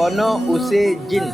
kono usir jin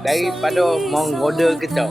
daripada menggoda kita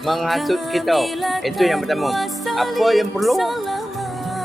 menghasut kita itu yang pertama. Apa yang perlu?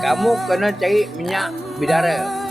Kamu kena cari minyak bidara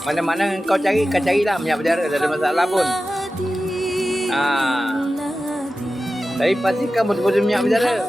mana-mana kau cari kau carilah minyak bidara tak ada masalah pun. Ah tapi pastikan betul-betul minyak bidara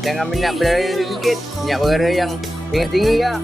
jangan minyak bidara yang sedikit. Minyak bidara yang tinggi-tinggi lah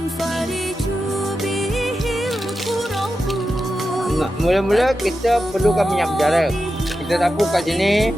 Mula-mula kita perlukan minyak bidara. Kita sapu kat sini,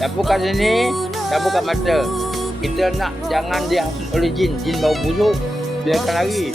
sapu kat sini, sapu kat mata. Kita nak jangan dihasut oleh jin, jin bau busuk, biarkan lari.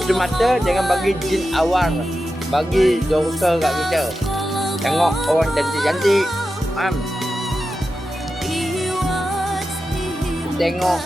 Itu mata jangan bagi jin awal, bagi dosa kat kita. Tengok orang cantik-cantik, faham? Tengok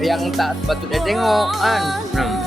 yang tak sepatutnya tengok, kan? Hmm.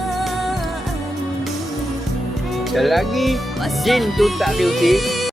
Selagi jin tu tak diusir,